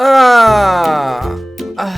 အာအာ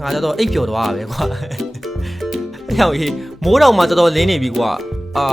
ငါတော့အိပ်ပျော်သွားတာပဲကွာအဲ့ဟောကြီးမိုးတောင်မှတော်တော်လင်းနေပြီကွာအာ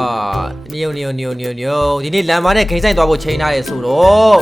နေုံနေုံနေုံနေုံနေုံဒီနေ့လမ်းမနဲ့ခိဆိုင်သွားဖို့ချိန်ထားတယ်ဆိုတော့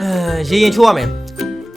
အဲရေရင်ချိုးရမယ်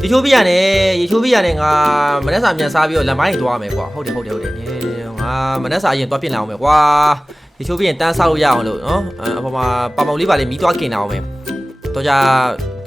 ရေချိုးပြရတယ်ရေချိုးပြရတယ်ငါမနက်စာမြန်စားပြီးတော့လမ်းမရင်သွားရမယ်ကွာဟုတ်တယ်ဟုတ်တယ်ဟုတ်တယ်နေငါမနက်စာအရင်သွားပြင်လာအောင်မယ်ကွာရေချိုးပြရင်တန်းစားလို့ရအောင်လို့နော်အအပေါ်မှာပါမောင်လေးပါလေးမီးသွားกินအောင်မယ်တော့ကြ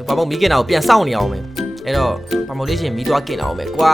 ဘာမုံမီးကင်တာကိုပြန်စောင့်နေအောင်မယ်အဲ့တော့ဘာမုံလေးချင်းမီးသွားကင်အောင်မယ်ကွာ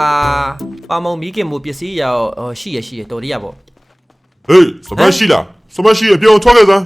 ဘာမုံမီးကင်မှုပစ္စည်းရောရှိရရှိရတော်တရပေါ့ဟေးစမရှိလားစမရှိရပြောင်းထွက်ခဲ့စမ်း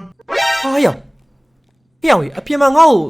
ဟာယောပြောင်းရအပြင်မှာငါ့ကို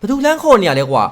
ဘသူလန်းခေါ်နေရလဲကွာ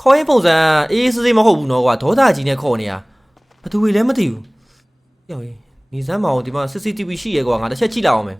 ခေါ်ရင်ပုံစံအေးအေးဆေးဆေးမဟုတ်ဘူးနော်ကွာဒေါသကြီးနဲ့ခေါ်နေရဘသူတွေလည်းမသိဘူးပြောင်းရနေစမ်းမအောင်ဒီမှာ CCTV ရှိရကွာငါတစ်ချက်ကြည့်လိုက်အောင်မယ်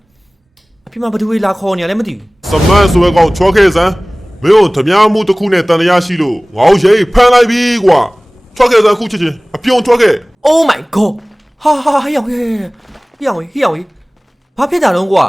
အပြင်မှာဘသူတွေလာခေါ်နေရလဲမသိဘူးစမန်ဆိုရဲကောင်ချောခဲ့စမ်း မင်းတို့ဓမြမှုတစ်ခုနဲ့တန်တရားရှိလို့ငါတို့ရေးဖမ်းလိုက်ပြီကွာထွက်ခဲ့စမ်းခုချက်ချင်းအပြုံထွက်ခဲ့ Oh my god ဟာဟာဟယောင်ဟဲဟယောင်ဟယောင်ဘာဖြစ်တာလုံးကွာ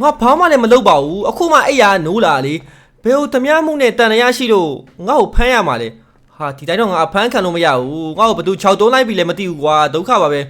ငါဘာမှလည်းမလုပ်ပါဘူးအခုမှအဲ့ရနိုးလာလေဘယ်လိုဓမြမှုနဲ့တန်တရားရှိလို့ငါ့ကိုဖမ်းရမှာလဲဟာဒီတိုင်းတော့ငါအဖမ်းခံလို့မရဘူးငါ့ကိုဘသူခြောက်တုံးလိုက်ပြီလည်းမသိဘူးကွာဒုက္ခပါပဲ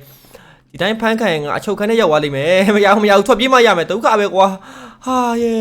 ဒီတိုင်းဖမ်းခံရင်ငါအချုပ်ခန်းထဲရောက်သွားလိမ့်မယ်မရဘူးမရဘူးထွက်ပြေးမှရမယ်ဒုက္ခပဲကွာဟာယေ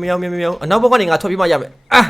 မရဘူးမရဘူးမရဘူးအနောက်ဘက်ကနေငါထွက်ပြေးမှရမယ်အာ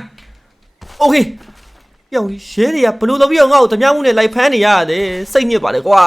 โอเค ပြောင်းရဲတွေကဘလို့တော့ပြီးတော့ငါ့ကိုဓမြမှုနဲ့လိုက်ဖမ်းနေရတယ်စိတ်ညစ်ပါလေကွာ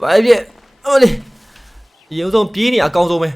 ဘာဖြစ်အမလေးရုံဆုံးပြေးနေအကောင်းဆုံးပဲ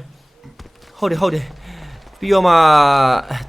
ဟုတ်တယ်ဟုတ်တယ်ပြီးတော့မှ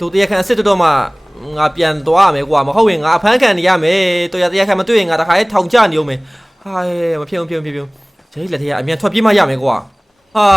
တို့တရားခံအစ်စ်တော့မှငါပြန်သွားရမယ်ကွာမဟုတ်ရင်ငါအဖမ်းခံနေရမယ်တော်ရတရားခံမတွေ့ရင်ငါတခါလေးထောင်ချနေဦးမယ်ဟာမဖြစ်ဘူးဖြစ်ဘူးဖြစ်ဘူး ဂျေးလက်ထက်ကအမြန်ထွက်ပြေးမှရမယ်ကွာဟာ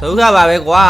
ဒုက္ခပါပဲကွာ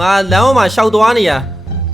ငါလမ်းပေါ်မှာရှောက်သွားနေရ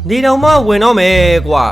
နေတော့မှဝင်တော့မယ်ကွာ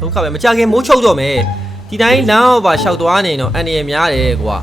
ဒုက္ခပဲမကြခင်မိုးချုပ်တော့မယ်ဒီတိုင်းလမ်းအောင်ပါရှောက်သွားနေတော့အန်ရများတယ်ကွာ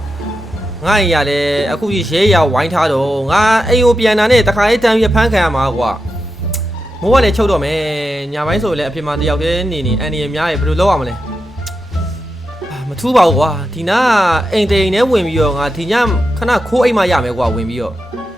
ငါရင်ရလဲအခုကြီးရဲရဝိုင်းထားတော့ငါအိမ်ကိုပြန်လာနဲ့တခါလေးတန်းပြီးဖမ်းခံရမှာကွာမိုးကလည်းချုပ်တော့မယ်ညာပိုင်းဆိုလည်းအပြင်မှာတယောက်တည်းနေနေအန်ရများတယ်ဘယ်လိုလုပ်ရမလဲအာမ ထူးပါဘူးကွာဒီနာအိမ်တိမ်နဲ့ဝင်ပြီးတော့ငါဒီညခဏခိုးအိမ်မရမယ်ကွာဝင်ပြီးတော့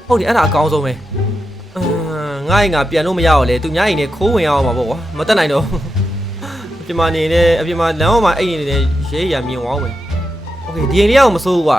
ဟုတ်တယ်အဲ့ဒါအကောင်းဆုံးပဲအင်းငါ့အိမ်ကပြန်လို့မရတော့လေသူများအိမ်နဲ့ခိုးဝင်ရအောင်ပါပေါ့ကွာမတက်နိုင်တော့ အပြင်မှာနေနေအပြင်မှာလမ်းပေါ်မှာအိတ်နေနေရဲရမြင်သွားအောင်မယ်โอเคဒီအိမ်လေးကတော့မစိုးဘူးကွာ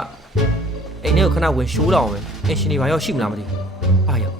အိမ်ထဲကိုခဏဝင်ရှိုးတော့အောင်မယ်အင်ရှင်နေပါရောက်ရှိမလားမသိဘူးအာရောက်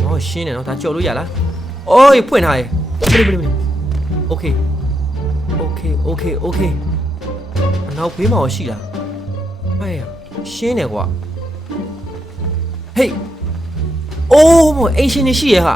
ဟောရှင်းတယ်နော်ဒါကြော်လို့ရလားအိုးဖွင့်ထားရေဘလီဘလီဘလီโอเคโอเคโอเคโอเคအ နောက်ဘေးမှာရောရှိလားအေးရှင်းတယ်ကွာဟေးအိုးမအင်ရှင်နေရှိရဟာ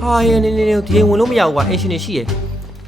ဟာရနေနေနေဒီအိမ်ဝင်လို့မရဘူးကွာအင်ရှင်နေရှိရ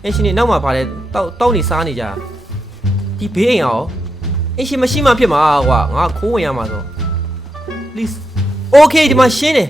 အင်ရှင်နေနောက်မှာပါလဲတောက်တောက်နေစားနေကြတာဒီဘေးအိမ်ရောအင်ရှင်မရှိမှဖြစ်မှာကွာငါခိုးဝင်ရမှာဆို please okay ဒီမှာရှင်းတယ်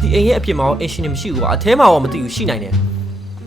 ဒီအိမ်ရဲ့အပြင်မှာရောအင်ရှင်နေမရှိဘူးကွာအထဲမှာရောမသိဘူးရှိနိုင်တယ်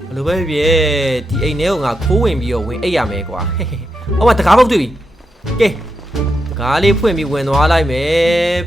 ဘယ်လိုပဲဖြစ်ဖြစ်ဒီအိမ်ထဲကိုငါခိုးဝင်ပြီးတော့ဝင်အိပ်ရမယ်ကွာဟော အော်မတကားပေါက်တွေ့ပြီကဲတကားလေးဖွင့်ပြီးဝင်သွားလိုက်မယ်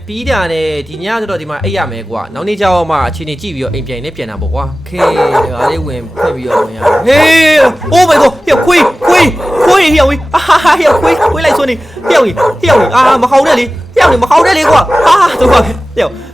ပြီးတာနဲ့ဒီညဆိုတော့ဒီမှာအိပ်ရမယ်ကွာနောက်နေ့ကျတော့မှအချိန်နေကြည့်ပြီးတော့အိမ်ပြန်နေပြန်တာပေါ့ကွာခေတကားလေးဝင်ဖွင့်ပြီးတော့ဝင်ရအောင်ဟေး Oh my god ဟေ့ခွေးခွေးခွေးဟေ့ဝေးအာဟာဟေ့ခွေးခွေးလိုက်ဆိုနေဟေ့ဝေးဟေ့ဝေးအာမဟောင်းနဲ့လေဟေ့ဝေးမဟောင်းနဲ့လေကွာအာတော့ပါပဲဟေ့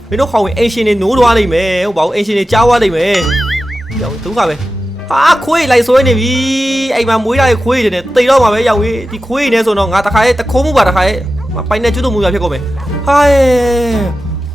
မင်းတို့ခေါင်ဝင်အင်ရှင်နေနိုးသွားလိမ့်မယ်ဟုတ်ပါဘူးအင်ရှင်နေကြားသွားလိမ့်မယ်ဟေ့ဝေးဒုက္ခပဲ ဟာခွေးလိုက်ဆွဲနေပြီအိမ်မှာမွေးရတဲ့ခွေးတွေနဲ့တိတ်တော့မှာပဲရောက်ပြီဒီခွေးနေဆိုတော့ငါတခါရဲ့တခိုးမှုပါတခါရဲ့ပိုင်နဲ့ကျွတ်လို့မှုရဖြစ်ကုန်မယ်ဟာ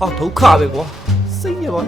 ဟာဒုက္ခပဲကွာစိတ်ညစ်ပါ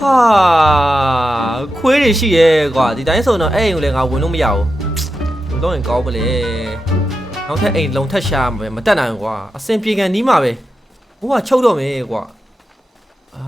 ဟာခွေးတွေရှိရဲကွာဒီတိုင်းဆိုတော့အဲ့အိမ်ကိုလည်းငါဝင်လို့မရဘူးဘယ်တော့ရင်ကောင်းမလဲနောက်ထပ်အိမ်လုံထက်ရှာမှာပဲမတက်နိုင်ဘူးကွာအစင်ပြေကန်နီးမှာပဲဘိုးကချုပ်တော့မယ်ကွာအာ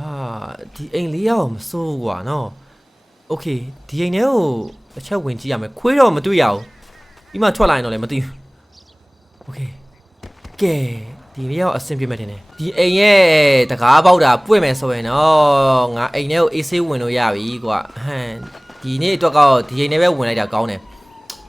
ဒီအိမ်လေးရောက်မစိုးဘူးကွာနော် โอเคဒီအိမ်ထဲကိုတစ်ချက်ဝင်ကြည့်ရမယ်ခွေးတော့မတွေ့ရဘူးဒီမှာထွက်လာရင်တော့လည်းမသိဘူးโอเคကဲဒီနေ့ရောက်အဆင်ပြေမယ်ထင်တယ်ဒီအိမ်ရဲ့တကားပေါက်တာပွင့်မယ်ဆိုရင်တော့ငါအိမ်ထဲကိုအေးဆေးဝင်လို့ရပြီကွာဟမ်ဒီနေ့အတွက်ကတော့ဒီအိမ်ထဲပဲဝင်လိုက်တာကောင်းတယ်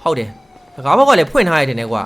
ဟုတ်တယ်တကားပေါက်ကလည်းဖွင့်ထားရတယ်နဲ့ကွာ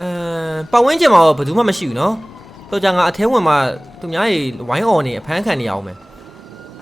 အမ်ပတ်ဝန်းကျင်မှာတော့ဘယ်သူမှမရှိဘူးနော်တော့ကြငါအထဲဝင်မှာသူများတွေဝိုင်းအော်နေအဖမ်းခံနေရအောင်မယ်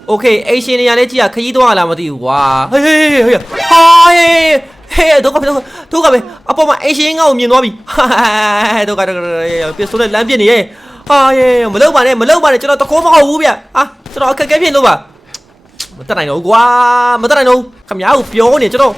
โอเคအိမ်ရှင်နေရာလေးကြည့်ရခရီးသွားလာမသိဘူးကွာဟေးဟေးဟေးဟေးဟာဟေးဟေးတော့ကပဲတော့ကပဲအပေါ်မှာအိမ်ရှင်ငါ့ကိုမြင်သွားပြီဟာတော့ကတော့ပြဆိုတဲ့လမ်းပြနေရဲ့ဟာယေမလောက်ပါနဲ့မလောက်ပါနဲ့ကျွန်တော်တကောမဟုတ်ဘူးဗျဟာကျွန်တော်အခက်အခဲဖြစ်လို့ပါ မတက်နိုင်တော့ဘူးကွာမတက်နိုင်တော့ဘူးခမရကိုပြောနေကျွန်တော်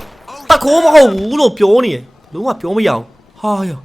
တက်ခိုးမဟုတ်ဘူးလို့ပြောနေတယ်လုံးဝပြောမရအောင်ဟာယော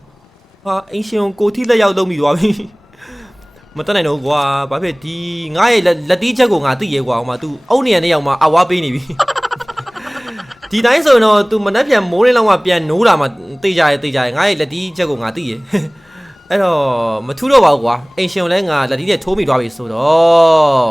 ဟာအင်ရှင်ကိုကိုထိလက်ရောက်လုံးမိသွားပြီ မတက်နိုင်တော့ဘူးကွာဘာဖြစ်ဒီငါရဲ့လက်လက်တီးချက်ကိုငါသိရဲကွာဟိုမှာ तू အုတ်နေရတဲ့ရောက်မှာအဝါပေးနေပြီ ဒီတိုင်းဆိုရင်တော့ तू မနှက်ပြန်မိုးရင်းလောက်ကပြန်နိုးလာမှတေးကြရဲတေးကြရဲငါရဲ့လက်တီးချက်ကိုငါသိရဲ အဲ့တော့မထူးတော့ပါဘူးကွာအင်ရှင်ကိုလည်းငါလက်တီးနဲ့ထိုးမိသွားပြီဆိုတော့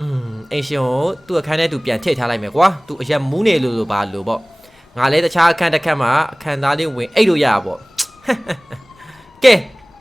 อืมအင်ရှင်ကိုသူ့အခန်းထဲသူပြန်ထည့်ထားလိုက်မယ်ကွာသူအရက်မူးနေလို့လို့ပါလို့ပေါ့ငါလည်းတခြားအခန်းတစ်ခန်းမှာအခန်းသားလေးဝင်အိတ်လို့ရတာပေါ့ ကဲ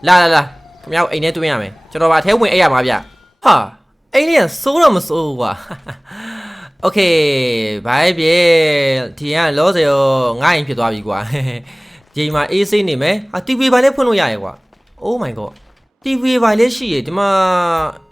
လာလာလာ ခမရောက်အိမ်ထဲတွင်းရမယ်ကျွန်တော်ဗာအထဲဝင်အိတ်ရမှာဗျဟာအိမ်လေးကစိုးတော့မစိုးဘူးကွာ โอเคဘာပဲပြေဒီကလောစေရောငါ့အိမ်ဖြစ်သွားပြီကွာ ဒီမှာအေးစိမ့်နေမယ်ဟာ TV ဘိုင်လေးဖွင့်လို့ရရကွာ Oh my god TV ဘိုင်လေးရှိရဒီမှာ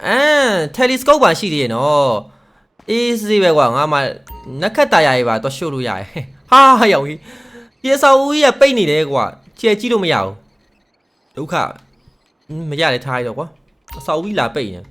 အမ် telescope ပါရှိသေးရနော်အေးစိပဲကွာငါမှနက်ခတ်တာရရပါတော့ရှို့လို့ရတယ် ဟာဟာရောက်ကြီးဒီအဆောက်အဦကြီးကပိတ်နေတယ်ကွာကျဲကြည့်လို့မရဘူးဒုက္ခဟင်း မရလေထားရတော့ကွာအဆောက်အဦကြီးလာပိတ်နေ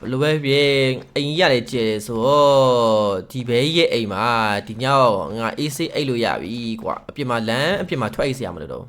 ဘယ်လိုပဲဖြစ်အိမ်ကြီးရတယ်ကျဲတယ်ဆိုတော့ဒီဘဲကြီးရဲ့အိမ်မှာဒီညောက်ငါအေးဆေးအိတ်လို့ရပြီကွာအပြစ်မှာလမ်းအပြစ်မှာထွက်အိတ်စရာမလိုတော့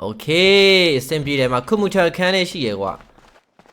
โอเคအဆင်ပြေတယ်မှာခွမှုချခန်းလေးရှိရယ်ကွာ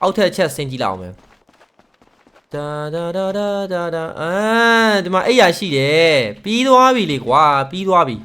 အောက်ထက်ချက်ဆင်းကြည့်လောက်အောင်မယ်ဒါဒါဒါဒါဒါဒါအာဒီမှာအိတ်ရရှိတယ်ပြီးသွားပြီလေကွာပြီးသွားပြီ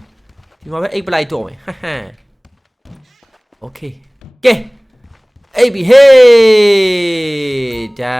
ဒီမှာပဲအိတ်ပလိုက်တော့မယ်ဟမ်ဟမ်โอเค ကဲအေးပြီဟေးဒါ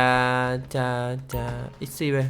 ဒါဒါအစ်စီပဲ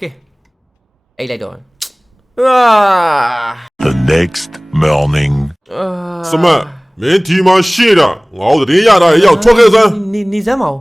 ကဲအေးလိုက်တော့အာ The next morning. အာစမတ်မင်းဒီမှာရှေ့တာငါတို့တရင်ရတာရောက်ထွက်ခဲ့စမ်းနေနေစမ်းမအောင်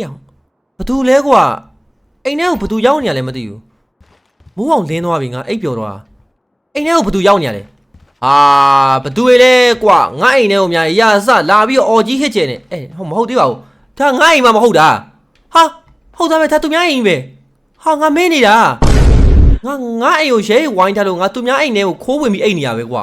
ယောင်ဘသူလဲကွာအိမ်ထဲကိုဘသူရောက်နေရလဲမသိဘူးမိုးအောင်လင်းသွားပြီငါအိပ်ပျော်သွားအိမ်ထဲကိုဘသူရောက်နေရလဲ အာဘသူလေလဲကွာငါအိမ်ထဲကိုများရစလာပြီးတော့အော်ကြီးဟစ်ကျင်နေအေးဟုတ်မဟုတ်သေးပါဘူးဒါငါအိမ်မှာမဟုတ်တာဟာဟုတ်သားပဲဒါသူများအိမ်ပဲဟာငါမင်းနေတာငါငါအိမ်ကိုရဲဝိုင်းထားလို့ငါသူများအိမ်ထဲကိုခိုးဝင်ပြီးအိမ်နေရပဲကွာ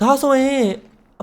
ဒါဆိုရင်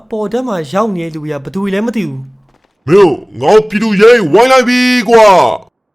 အပေါ်တက်မှာရောက်နေတဲ့လူတွေကဘသူလဲမသိဘူးမင်းတို့ငါ့ကိုပြည်သူရဲဝိုင်းလိုက်ပြီကွာ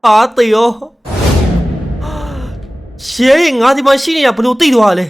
အာတေရောရှေးငါဒီမှာရှိနေတာဘလို့သိသွားလဲ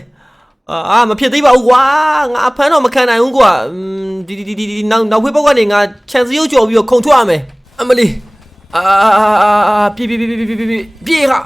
အာမဖြစ်သေးပါဘူးကွာငါအဖမ်းတော့မခံနိုင်ဘူးကွာဒီဒီဒီဒီနောက်နောက်ဖေးဘက်ကနေငါခြံစည်းရုပ်ကြော်ပြီးတော့ခုံထွက်ရမယ်အမလီအာပြေးပြေးပြေးပြေးပြေးပြေးပြေးဟာ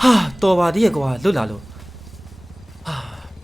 ဟာတော်ပါသေးရဲ့ကွာလွတ်လာလို့ဟာ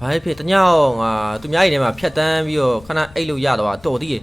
ဘာဖြစ်တညောင်းငါသူများကြီးထဲမှာဖြတ်တန်းပြီးတော့ခဏအိတ်လို့ရတော့တော်သေးရဲ့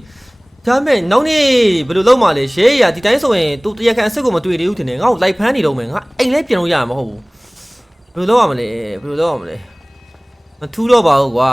ဒါမဲ့နောက်နေ့ဘယ်လိုလုပ်မှလဲရှေးရဒီတိုင်းဆိုရင်သူတရက်ခန့်အစ်စ်ကိုမတွေ့သေးဘူးထင်တယ်ငါ့ကိုလိုက်ဖမ်းနေတော့မယ်ငါအိမ်လဲပြန်လို့ရမှာမဟုတ်ဘူးဘယ်လိုလုပ်ရမလဲဘယ်လိုလုပ်ရမလဲ ထူးတော့ပါဘူးကွာ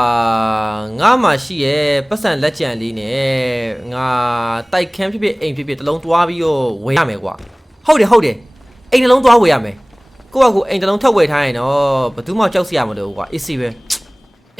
ငါမှရှိရဲ့ပတ်စံလက်ကြံလေးနဲ့ငါတိုက်ခန်းဖြစ်ဖြစ်အိမ်ဖြစ်ဖြစ်တစ်လုံးတွားပြီးတော့ဝယ်ရမယ်ကွာဟုတ်တယ်ဟုတ်တယ်အိမ်တစ်လုံးတွားဝယ်ရမယ်ကိုကကိုအိမ်တစ်လုံးထပ်ဝယ်ထားရင်တော့ဘယ်သူမှကြောက်စရာမလိုဘူးကွာအေးစီပဲ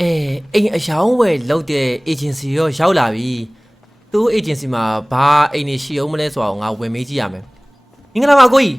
အဲအိမ်အယောင်းဝယ်လုပ်တဲ့ agency ရောရောက်လာပြီသူ့ agency မှာဘာအိမ်နေရှိအောင်မလဲဆိုတော့ငါဝင်မေးကြည့်ရမယ်။မင်္ဂလာပါကိုကြီး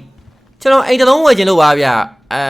ကျွန်တော်အိမ်တစ်လုံးဝယ်ခြင်းလို့ပါဗျ။အဲ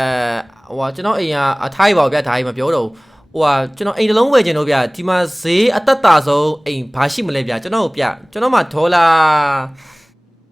ဟိုကကျွန်တော်အိမ်ကအထားရပါဗျဒါကြီးမပြောတော့ဘူး။ ဟိုကကျွန်တော်အိမ်တစ်လုံးဝယ်ခြင်းလို့ဗျဒီမှာဈေးအသက်တာဆုံးအိမ်ဘာရှိမလဲဗျကျွန်တော်ကိုဗျကျွန်တော်မှာဒေါ်လာ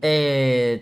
အဲ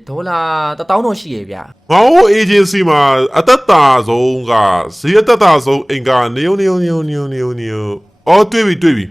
ဒေါ်လာ1000တော့ရှိရဲ့ဗျငါတို့ agency မှာအသက်တာဆုံးကဈေးအသက်တာဆုံးအင်ကနေုံနေုံနေုံနေုံနေုံနေုံအော်တွေ့ပြီတွေ့ပြီ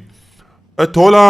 အဒေါ်လာ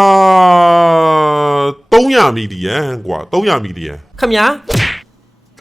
300မီလီယံကွာ300မီလီယံခမညာ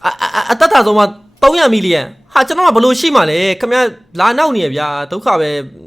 အအအအသက်တာဆုံးမှာ300မီလီယံဟာကျွန်တော်ကဘယ်လို့ရှိမှလဲခမညာလာနောက်နေရဗျဒုက္ခပဲอืม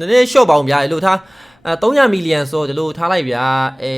နည်းနည်းရှော့ပါအောင်ဗျအဲ့လိုထားအဲ300မီလီယံဆိုဒီလိုထားလိုက်ဗျာအဲ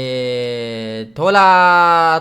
ဒေါ်လာ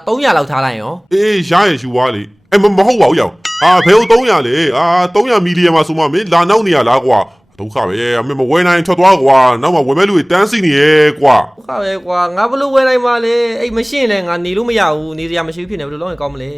300လောက်ထားလိုက်ရောအေးရရရှူွားလေအဲ့မမဟုတ်ပါဘူးရောက်အာဘယ်လို300လေအာ300မီလီယံမှာဆိုမှမင်းလာနောက်နေရလားကွာဒုက္ခပဲအမေမဝယ်နိုင်ထွက်သွားကွာနောက်မှဝယ်မဲ့လူတွေတန်းစီနေရဲကွာဒုက္ခပဲကွာငါဘယ်လို့ဝယ်နိုင်ပါလဲအဲ့မရှင်းလဲငါနေလို့မရဘူးနေစရာမရှိဘူးဖြစ်နေဘယ်လိုလုပ်ရင်ကောင်းမလဲ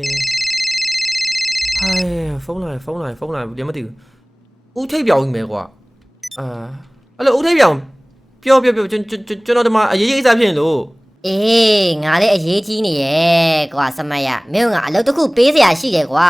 ဟိုင်းဖုန်းလာဖုန်းလာဖုန်းလာဘူးမသိဘူးဦးထိပ်ပြောင်းကြီးမယ်ကွာအာ အဲ့လိုဦးထိပ်ပြောင်းပြောပြောပြောကျွန်ကျွန်ကျွန်တော်ဒီမှာအရေးကြီးအစားဖြစ်နေလို့အေးငါလည်းအရေးကြီးနေရဲ့ကွာစမတ်ရမင်းကငါအလုပ်တစ်ခုပေးစရာရှိတယ်ကွာ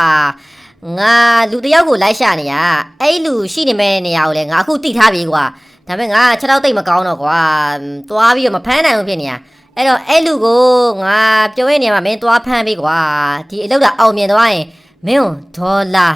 ငါလူတစ်ယောက်ကိုလိုက်ရှာနေရအဲ့လူရှိနေမဲ့နေရာကိုလည်းငါအခုတိထားပြီကွာဒါပေမဲ့ငါခြေထောက်တိတ်မကောင်းတော့ကွာသွားပြီးတော့မဖမ်းနိုင်ဘူးဖြစ်နေရအဲ့တော့အဲ့လူကိုငါပြောရနေမှာမင်းသွားဖမ်းပြီကွာဒီအလုပ်ကအောင်မြင်သွားရင်မင်းကိုဒေါ်လာ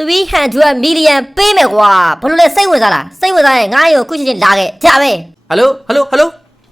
300 million ပေးမယ်ကွာဘလို့လဲစိတ်ဝင်စားလားစိတ်ဝင်စားရင်ငါ့ကိုခုချင်းချင်းလာခဲ့ကြပဲဟယ်လိုဟယ်လိုဟယ်လို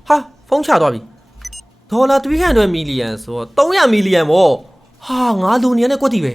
ဟာဖုန်းချသွားပြီဒေါ်လာ300မီလီယံဆိုတော့300မီလီယံပေါ့ဟာငါလူနေရတဲ့ကွက်တီပဲ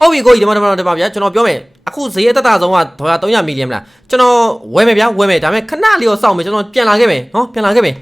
ဟုတ်ပြီကိုကြီးဒီမှာဒီမှာဒီမှာဗျာကျွန်တော်ပြောမယ်အခုဈေးအသက်တာဆုံးကဒေါ်လာ300မီလီယံမလားကျွန်တော်ဝယ်မယ်ဗျာဝယ်မယ်ဒါပေမဲ့ခဏလေးတော့စောင့်မယ်ကျွန်တော်ပြန်လာခဲ့မယ်နော်ပြန်လာခဲ့မယ်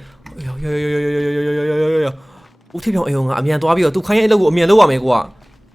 ယောယောယောယောယောယောယောယောယောယောယောဦးထေးပြောင်းအေးငါအမြန်သွားပြီးတော့သူခိုင်းရဲ့အလုပ်ကိုအမြန်လုပ်ရမယ်ကွာ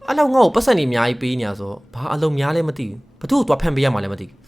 အဲ့လောက်ငါ့ကိုပတ်စံနေအများကြီးပေးနေရဆိုဘာအလုပ်များလဲမသိဘူးဘသူ့ကိုသွားဖန်ပေးရမှာလဲမသိဘူး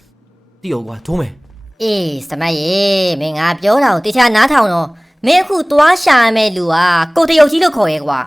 တိဟုတ်ကွာဒုံးမယ်အေးစမရေမင်းငါပြောတာကိုတေချာနားထောင်တော့မင်းအခုသွားရှာရမယ့်လူကကိုတရုတ်ကြီးလို့ခေါ်ရဲကွာ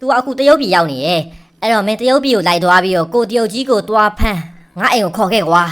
तू ကအခုတရုတ်ပြည်ရောက်နေရဲ့အဲ့တော့မင်းတရုတ်ပြည်ကိုလိုက်သွားပြီးတော့ကိုတရုတ်ကြီးကိုသွားဖမ်းငါအိမ်ကိုခေါ်ခဲ့ကွာ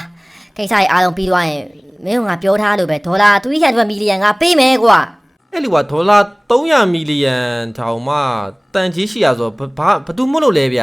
ကိစ္စကြီးအားလုံးပြီးသွားရင်မင်းကငါပြောထားလို့ပဲဒေါ်လာ300မီလီယံငါပေးမယ်ကွာအဲ့လူကဒေါ်လာ300မီလီယံထောင်မှ တန်ကြီးရှိရဆိုတော့ဘာဘာသူမို့လို့လဲဗျ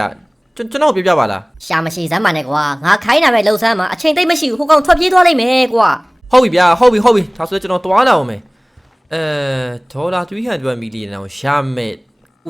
ကျွန်ကျွန်တော်ပြောပြပါလားရှာမရှိစမ်းပါနဲ့ကွာငါခိုင်းတာပဲလှုပ်ဆမ်းမှာအချိန်သိမ့်မရှိဘူးဟိုကောင်ထွက်ပြေးသွားလိမ့်မယ်ကွာဟုတ်ပြီဗျာဟုတ်ပြီဟုတ်ပြီဒါဆိုကျွန်တော်တွားလာအောင်မယ်အဲဒေါ်လာ300မီလီယံအောင်ရှာမဲ့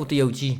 ဦးတရုတ်ကြီး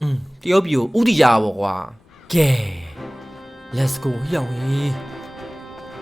อืมတရုတ်ပြည်ကိုဥတီကြပါကွာကဲ let's go ရောင်ကြီး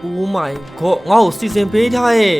oh my god ငါ့ကိုစီစဉ်ပေးထားရဲ့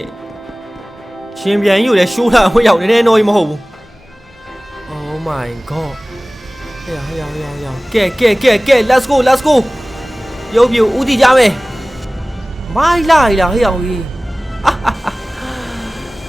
ရှင်ပြန်ကြီးကိုလည်းရှိုးလာဟိုရောက်နေနေတော့မဟုတ်ဘူး oh my god ဟဲ့ဟဲ့ဟဲ့ဟဲ့ဟဲ့ကဲကဲကဲကဲ let's go let's go ရုပ်ပြူဥတီကြမယ်မိုင်းလိုက်လာဟဲ့အောင်ကြီး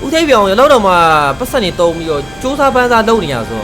ဦးသိပ်ပြောင်ရလောက်တော့မှပတ်စံနေတုံးပြီးတော့စူးစမ်းပန်းစားလုပ်နေရဆို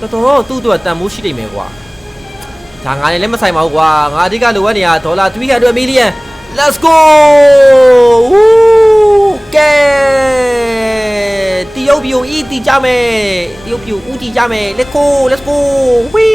တော့တော်တော်သူ့အတွက်တန်မိုးရှိနေမယ်ကွာဒါငါလည်းလက်မဆိုင်ပါဘူးကွာငါအဓိကလိုအပ်နေတာဒေါ်လာ300 million let's go ဝူးကဲ တီယုတ်ပြူဤတီကြမယ်တီယုတ်ပြူဦးတီကြမယ် let's go let's go ဝီ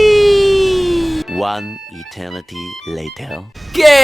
one eternity later ကဲ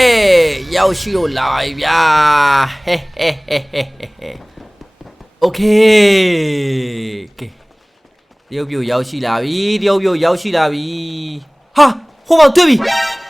ရောက်ရှိတော့လာပြီဗျာဟဲဟဲဟဲဟဲဟဲ okay ကဲတရုတ်ပြိုရောက်ရှိလာပြီတရုတ်ပြိုရောက်ရှိလာပြီဟာဟိုမှာတွေ့ပြီ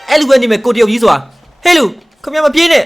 အဲ့လူပဲနေမယ်ကိုတရုတ်ကြီးဆိုတာဟဲ့လူခမရမပြေးနဲ့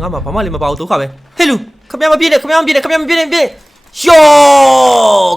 ငါမှဘာမှလည်းမပါဘူးဒုက္ခပဲဟဲ့လူခမရမပြေးနဲ့ခမရမပြေးနဲ့ခမရမပြေးနဲ့ပြေး ယော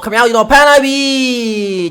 ခမရကျွန်တော်ဖမ်းလိုက်ပြီ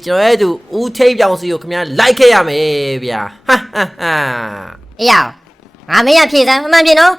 ကျွန်တော်ရဲ့သူဦးထိပ်ပြောင်စီကိုခမရလိုက်ခဲ့ရမယ်ဗျာဟာဟာဟာအေးရငါမင်းရဖြည့်စမ်းအမှန်ပြေနော်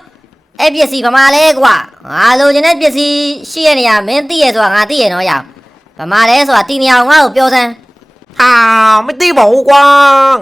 အဲ့ပစ္စည်းဗမာလဲကွာငါလိုချင်တဲ့ပစ္စည်းရှိရနေရမင်းသိရဆိုတာငါသိရနော်ရအောင်ဗမာလဲဆိုတာတီနေအောင်ငါ့ကိုပြောစမ်းဟာမသိပါဘူးကွာ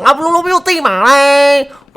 ငါဘယ်လိုလုပ်ပြီးသိမှာလဲ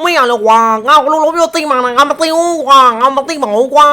မရလို့ကွာငါဘယ်လိုလုပ်ပြီးသိမှာလဲငါမသိဘူးကွာငါမသိပါဘူးကွာ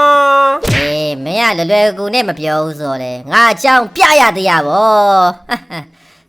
အေးမင်းကလွယ်လွယ်ကူနဲ့မပြောဘူးဆိုတော့လေငါအကြောင်းပြရသေးရဗော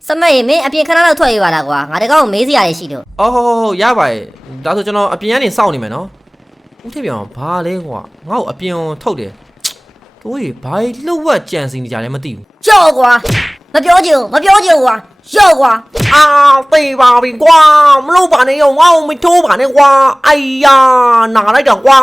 စမေးမင်းအပြင်ခဏလောက်ထွက်ရပါလားကွာငါတကောက်မေးစရာတွေရှိလို့အော်ဟုတ်ဟုတ်ရပါတယ်ဒါဆိုကျွန်တော်အပြင်ကနေစောင့်နေမယ်နော်ဦးထေပြောင်ဘာလဲကွာငါ့ကိုအပြင်ထုတ်တယ်တို့ရေဘာလှုပ်ဝက်ကြံစီနေကြလဲမသိဘူးကြော့ကွာ မပြောချင်ဘူးမပြောချင်ဘူးကွာရော့ကွာအာသိပါပြီကွာမလုပ်ပါနဲ့ရောငါ့ကိုမထိုးပါနဲ့ကွာအိုင်ယာနာလိုက်တော့ကွာ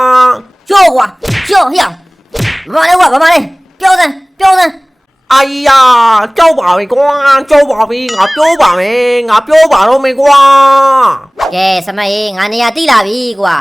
ကြော့ကွာကြော့ဟျောင်းဗမာလဲကွာဗမာလဲပြောစမ်းပြောစမ်းအိုင်ယာကြောက်ပါပြီကွာကြောက်ပါပြီငါပြောပါမယ်ငါပြောပါတော့မယ်ကွာကဲစမေးငါနေရာတိလာပြီကွာ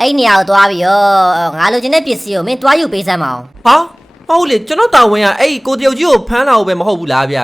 အဲ့နေရာကိုသွားပြီရောငါလိုချင်တဲ့ပစ္စည်းကိုမင်းသွားယူပေးစမ်းမအောင်ဟာ မဟုတ်လေကျွန်တော်တာဝန်ကအဲ့ဒီကိုတယောက်ကြီးကိုဖမ်းလာဖို့ပဲမဟုတ်ဘူးလားဗျ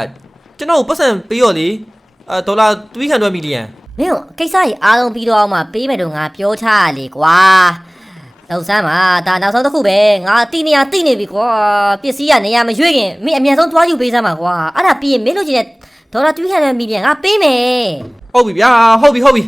ကျွန်တော်ကိုပတ်စံပေးရောလေအဲဒေါ်လာ300မီလီယံမင်းတို့ကိစ္စကြီးအားလုံးပြီးတော့အောင်မှပေးမယ်တော့ငါပြောချရလေကွာလောက်စမ်းပါဒါနောက်ဆုံးတစ်ခုပဲငါတိနေရတိနေပြီကွာပစ္စည်းကနေရာမရွေ့ခင်မင်းအမြန်ဆုံးသွားယူပေးစမ်းပါကွာအဲ့ဒါပြီးရင်မင်းလိုချင်တဲ့ဒေါ်လာ300မီလီယံငါပေးမယ်ဟုတ်ပြီဗျာဟုတ်ပြီဟုတ်ပြီ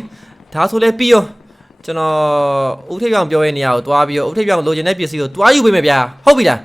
ဒါဆိုလဲပြီးရောကျွန်တော်ဦးထိပ်ပြောင်ပြောရဲ့နေရာကိုတွားပြီးတော့ဦးထိပ်ပြောင်လိုချင်တဲ့ပစ္စည်းကိုတွားယူပေးမယ်ဗျာဟုတ်ပြီလား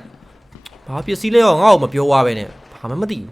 ဘာပစ္စည်းလဲရောငါ့ကိုမပြောသွားပဲနဲ့ဘာမှမသိဘူး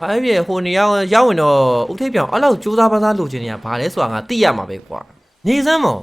အဲ့ဒီဟိုနေရာရောက်ဝင်တော့ဦးထိပ်ပြောင်အဲ့လောက်စူးစမ်းပန်းစားလိုချင်နေတာဘာလဲဆိုတာငါသိရမှာပဲကွာနေစမ်းမော်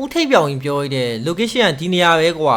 ဦးထိပ်ပြောင်ကြီးပြောရတဲ့ location ကဒီနေရာပဲကွာ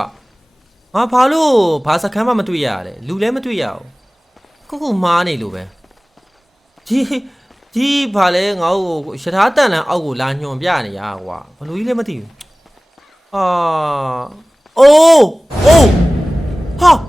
ငါဘာလို့ဘာစခန်းမှမတွေ့ရလဲလူလည်းမတွေ့ရဘူးခုခုမားနေလို့ပဲဒီဒီဘာလဲငါ့ကိုရထားတန်လန်အောက်ကိုလာညွန်ပြနေရကွာဘလူကြီးလည်းမသိဘူးအာအိုးအိုးဟာဟဲ့တခါ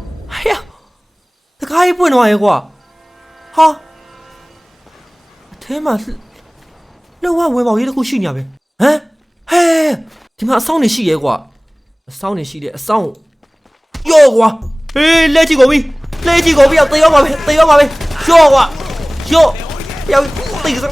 ကြီးပွင့်သွားရဲ့ကွာဟာအထဲမှာလောကဝင်ပေါက်ကြီးတစ်ခုရှိနေရပဲဟမ်ဟဲဒီမှာအဆောင်နေရှိရဲ့ကွာအဆောင်နေရှိတယ်အဆောင် ယောကွာဟေးလက်ကြည့်ကုန်ပြီ လှဲကြည့်ကိုပြီးတော့တေရောပါပဲတေရောပါပဲရော့ကွာရော့ယောတေစ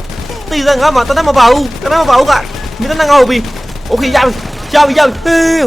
တေစငါမှတနက်မပါဘူးတနက်မပါဘူးကမင်းတနက်ငါ့ကိုပြီးโอเคရပြီရပြီရပြီဟေး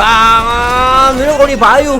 အာမင်းတို့ကောင်ဒီဘာယူ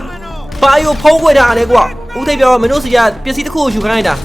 ဘာယူဖုံးခွေတာလဲကွာ ဦးထိပ်ပြောမင်းတို့စီကပစ္စည်းတစ်ခုကိုယူခိုင်းလိုက်တာ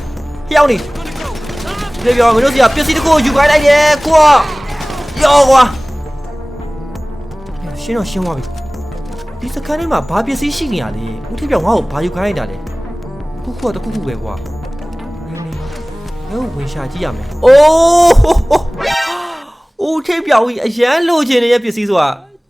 ဟျောက်နေဒီပြောမင်းတို့စီကပစ္စည်းတစ်ခုကိုယူခိုင်းလိုက်တယ်ကွာယောကွာရှင်းတော့ရှင်းသွားပြီဒီစကန်ထဲမှာဘာပစ္စည်းရှိနေရလဲဦးထိပ်ပြောင်ငါ့ကိုဘာယူခိုင်းလိုက်တာလဲခုခုကတခုခုပဲကွာနေနေငါ့ကိုဝင်ရှာကြည့်ရမယ်အိုးဦးထိပ်ပြောင်ကြီးအရန်လိုချင်နေတဲ့ပစ္စည်းဆိုတာ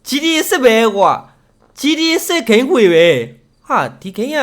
GTA စစ်ပဲကွာ GTA စစ်ဂိမ်းခွေပဲဟာဒီဂိမ်းက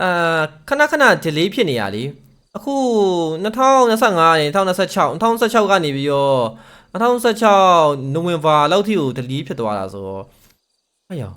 အာခဏခဏ delay ဖြစ်နေရလေအခု2025နဲ့2026 2026ကနေပြီးတော့2026နိုဝင်ဘာလောက်ထိကို delay ဖြစ်သွားတာဆိုတော့အဲ့ရော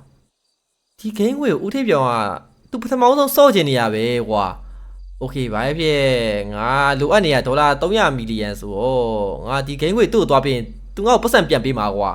ဒီ game ကိုဦးထိပ်ပြောင်ကသူပထမဆုံးစော့ကျင်နေရပဲကွာโอเคဘာဖြစ်ငါလိုအပ်နေရဒေါ်လာ300မီလီယံဆိုတော့ငါဒီ game ကိုသူ့ကိုသွားပြင်သူငါ့ကိုပတ်စံပြန်ပေးမှာကွာ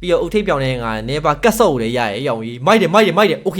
ပြီးတော့ဦးထိပ်ပြောင်နဲ့ငါနေပါကတ်ဆော့ကိုလည်းရရဲ့အရောင်ကြီးမိုက်တယ်မိုက်တယ်မိုက်တယ်โอเค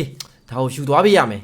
ဒါကိုယူသွားပေးရမယ်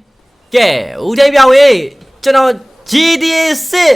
ကဲဦးထိပ်ပြောင်ရေကျွန်တော် GTA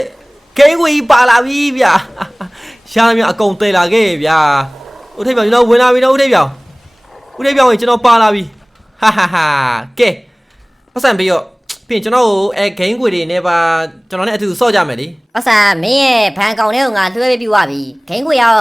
6 game ကိုကြီးပါလာပြီဗျာရှားမြအကုန်တည်လာခဲ့ဗျာဦးထိပ်ပြောင်ကျွန်တော်ဝင်လာပြီနော်ဦးထိပ်ပြောင်ဦးထိပ်ပြောင်ရေကျွန်တော်ပါလာပြီဟာဟာဟာကဲပတ်စံပြီးတော့ပြင်ကျွန်တော်ကိုအဲဂိမ်းခွေတွေနဲ့ပါကျွန်တော်နဲ့အတူဆော့ကြမယ်လေပတ်စံမင်းရဲ့ဖန်ကောင်လေးကိုငါလွှဲပေးပြီးွားပြီဂိမ်းကိုရောက်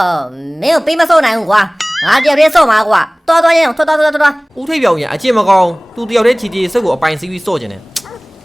မင်းကိုပေးမစော့နိုင်ဘူးကွာ ငါတယောက်တည်းစော့မှာကွာတော်တော်ရင်တော်တော်တော်တော်ဦးထိပ်ပြောင်ကြီးအကျင့်မကောင်းသူတယောက်တည်းထီထီစက်ကိုအပိုင်စီးပြီးဆော့ကျင်တယ်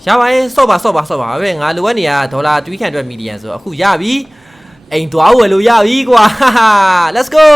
ရပါရဲ့ဆော့ပါဆော့ပါဆော့ပါပဲငါလိုအပ်နေရဒေါ်လာ300မီလီယံဆိုအခုရပြီအိမ်သွားဝယ်လို့ရပြီကွာဟာဟာ let's go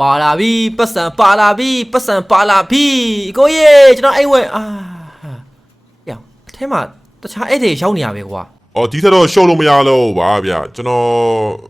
ပါလာပြီပတ်စံပါလာပြီပတ်စံပါလာပြီကိုကြီးကျွန်တော်အိမ်ဝယ်အာဟာရောင်အထဲမှာတခြားအဲ့တွေရောက်နေရပဲကွာ အော်ဒီထက်တော့ရှော့လို့မရလို့ပါဗျကျွန်တော်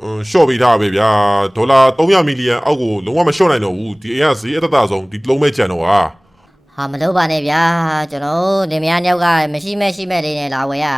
အင်းရှော့ပေးထားပဲဗျာဒေါ်လာ300မီလီယံအောက်ကိုလုံးဝမရှော့နိုင်တော့ဘူးဒီအိမ်ကဈေးအသက်သာဆုံးဒီလုံးမဲ့ကြံတော့ဟာဟာမလုပ်ပါနဲ့ဗျာကျွန်တော်နေမယားညောက်ကမရှိမဲ့ရှိမဲ့လေးနဲ့လာဝယ်ရ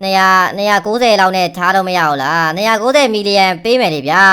200 290လောက်နဲ့ထားတော့မရဘူးလား290မီလီယံပေးမယ်လေဗျာ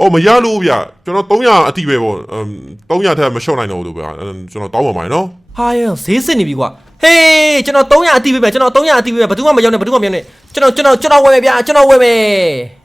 အော်မရလို့ဗျကျွန်တော်300အတိပဲပေါ့အမ်300ထက်မရှော့နိုင်တော့ဘူးလို့ဗျာအမ်ကျွန်တော်တောင်းပါမိုင်းနော်ဟာယောဈေးစစ်နေပြီကွာ ဟေးကျွန်တော်300အတိပေးမယ်ကျွန်တော်300အတိပေးမယ်ဘယ်သူမှမရောက်နဲ့ဘယ်သူမှမရောက်နဲ့ကျွန်တော်ကျွန်တော်ကျွန်တော်ဝယ်မယ်ဗျာကျွန်တော်ဝယ်မယ်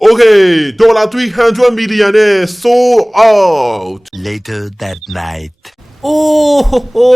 Okay ဒေါ်လာ300 million နဲ့ sold out Later that night. အိုးဟိုဟို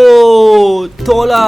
ဒေါ်လာ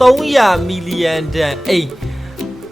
300မီလီယံတန်အိမ်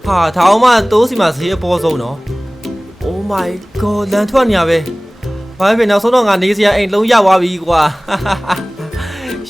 ဟာဒါအောင်မှတိုးစီမှာဈေးအပေါ်ဆုံးနော် Oh my god လန်ထွက်နေရပဲဘာဖြစ်နောက်ဆုံးတော့ငါနေစရာအိမ်လုံးရသွားပြီကွာ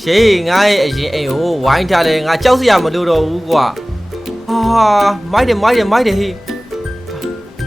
ရှေးငါရဲ့အရင်အိမ်ကိုဝိုင်းထားတယ်ငါကြောက်စရာမလိုတော့ဘူးကွာဟာမိုက်တယ်မိုက်တယ်မိုက်တယ်ဟေး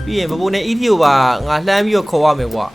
ပြီးရင်မဘိုးနဲ့ ET ကိုပါငါလှမ်းပြီးတော့ခေါ်ရမယ်ကွာ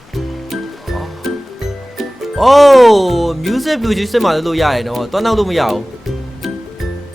အိုး music producer မှာလုပ်လို့ရတယ်နော်တွန်းနောက်လို့မရဘူး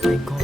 my god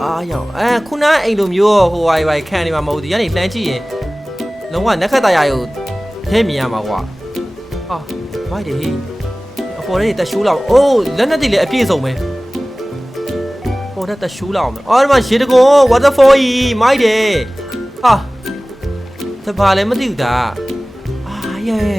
အာယောင်အဲခုနအိမ်လိုမျိုးဟို wifi ခံနေမှာမဟုတ်ဒီကနေလှမ်းကြည့်ရင်လုံးဝနက်ခတ်တရာကိုထဲမြင်ရမှာကွာအာမိုက်တယ်ဟေး အပေါ်ထဲတက်ရှိုးလောက်အိုးလက်နက်တွေလည်းအပြည့်စုံပဲပေါ်ထဲတက်ရှိုးလောက်မယ်အော်ဒီမှာရေတကွန် waterfall ကြီးမိုက်တယ်ဟာတဘာလည်းမသိဘူးဒါအာရဲရဲ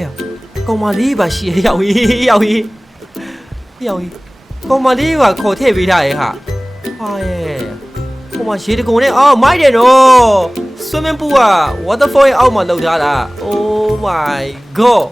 ကောင်မလေးပါရှိရရောက်ရေးရောက်ရေးရောက်ရေးကောင်မလေးပါခေါ်ထည့်ပေးထားရဲ့ဟာဟာရဲ့ကောင်မရေတကုံနဲ့အော်မိုက်တယ်နော် swimming pool က waterfall ရဲ့အောက်မှာလောက်ထားတာ oh my god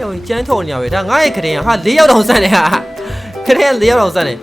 ရောက်ရေးကျန်းထုံနေရပဲဒါငါရဲ့ခရင်ကဟာ၄ရောက်တောင်စမ်းနေဟာခရင်၄ရောက်တောင်စမ်းနေ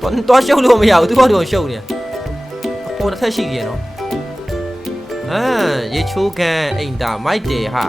တော့တော့ရှုပ်လို့မရဘူးသူကတူရှုပ်နေအပေါ်တစ်ထက်ရှိကြီးရနော်ဟမ်ရေချိုးကန်အိမ်တာမိုက်တယ်ဟာ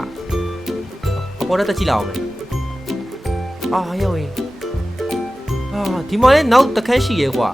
အပေါ်တက်ကြည့်လာအောင်မယ်အာရောက်ရင်အာဒီမှာလည်းနောက်တစ်ခက်ရှိရဲကွာ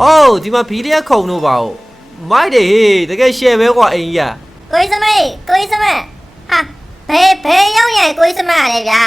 အော်ဒီမှာဘီလီယခုံတို့ပါဦးမိုက်တယ်ဟေးတကယ်ရှယ်ပဲကွာအိမ်ကြီးကကိုကြီးစမေးကိုကြီးစမေးဟာ ဘယ်ဘယ်ရောက်ရင်ကိုကြီးစမေးရလဲဗျာ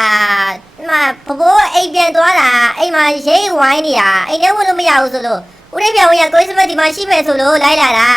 ဒီမှာဘဘိုးအိမ်ပြန်သွားတာအိမ်မှာရိတ်ဝိုင်းနေတာအိမ်ထဲဝင်လို့မရဘူးဆိုလို့ဦးလေးပြောင်ဝင်ရကိုကြီးစမေးဒီမှာရှိမယ်ဆိုလို့လိုက်လာတာ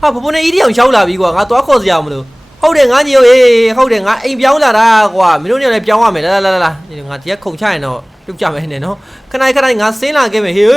ဟာဘဘနဲ့အီဒီအောင်ရောက်လာပြီကွာငါသွားခေါ်စရာမလိုဟုတ်တယ်ငါညီရောဟေးဟုတ်တယ်ငါအိမ်ပြောင်းလာတာကွာမင်းတို့ညလည်းပြောင်းရမယ်လာလာလာလာညီငါဒီကခုံချရင်တော့ပြုတ်ကြမယ်နဲ့နော်ခဏခဏငါဆင်းလာခဲ့မယ်ဟေး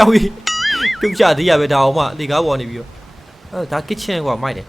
ရောက်ပြီပြုတ်ကြသေးရပဲဒါအောင်မှလေကားပေါ်နေပြီးတော့အဲဒါ kitchen ကွာမိုက်တယ်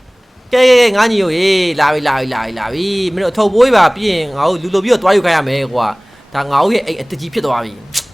ကဲကဲကဲငါညီကိုဟေးလာပြီလာပြီလာပြီလာပြီမင်းတို့အထုပ်ပိုးပါပြီးရင်ငါတို့လူလိုပြီးတော့တွားယူခိုင်းရမယ်ကွာဒါငါတို့ရဲ့အိမ်အတကြီးဖြစ်သွားပြီ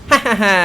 ဟာဟာဟာ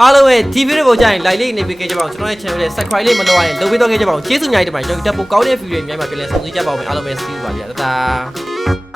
အားလုံးရဲ့ TV တွေပေါ်ကြရင် like လေးနေပေးခဲ့ကြပါအောင်ကျွန်တော်ရဲ့ channel လေး subscribe လေးမလုပ်ရရင်လုပ်ပေးတော့ခဲ့ကြပါအောင်ကျေးဇူးအများကြီးတင်ပါတယ်ကျွန်တော်တပ်ဖို့ကောင်းတဲ့ view တွေအများကြီးမှာပြန်လည်ဆုံစည်းကြပါအောင်အားလုံးပဲ see you ပါဗျာတတာ